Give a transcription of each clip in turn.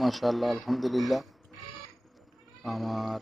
মাশাআল্লাহ, আলহামদুলিল্লাহ। আমার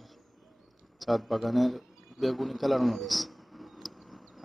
ছাদ বাগানের বেগুনি কালার মরিচ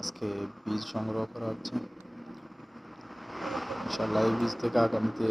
আজকে বীজ সংগ্রহ করা হচ্ছে। ইনশাআল্লাহ এই বীজ থেকে আগামীতে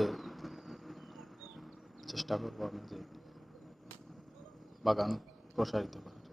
চেষ্টা করব আমি যে বাগান প্রসারিত করার।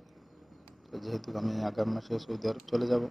তো যেহেতু আমি আগামী মাসে সৌদি আরব চলে যাব,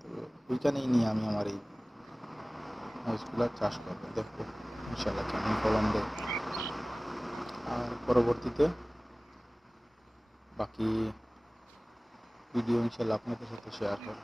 তো ওইখানেই নিয়ে আমি আমার এই মরিচগুলো চাষ করব। দেখব ইনশাল্লাহ কেমন ফলন দেয়। পরবর্তীতে। বাকি ভিডিও ইনশাল্লাহ আপনাদের সাথে শেয়ার করব।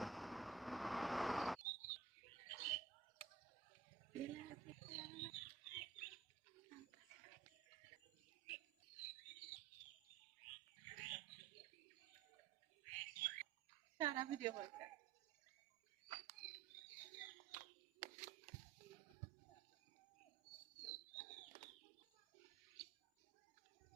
সারা ভিডিও করতে